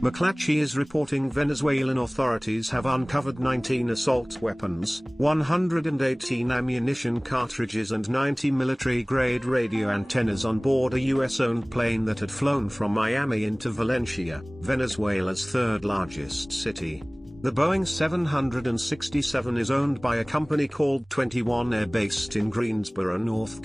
McClatchy is reporting Venezuelan authorities have uncovered 19 assault weapons, 118 ammunition cartridges and 90 military-grade radio antennas on board a US-owned plane that had flown from Miami into Valencia, Venezuela's third-largest city. The Boeing 767 is owned by a company called 21 Air based in Greensboro, North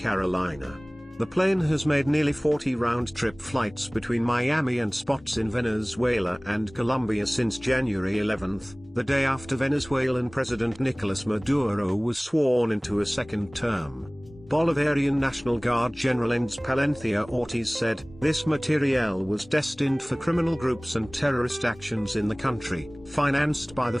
Carolina. The plane has made nearly 40 round-trip flights between Miami and spots in Venezuela and Colombia since January 11, the day after Venezuelan President Nicolas Maduro was sworn into a second term. Bolivarian National Guard General Endes Palencia Ortiz said, this materiel was destined for criminal groups and terrorist actions in the country, financed by the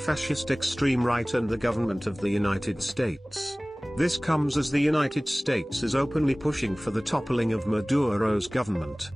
fascist extreme right and the government of the United States. This comes as the United States is openly pushing for the toppling of Maduro's government.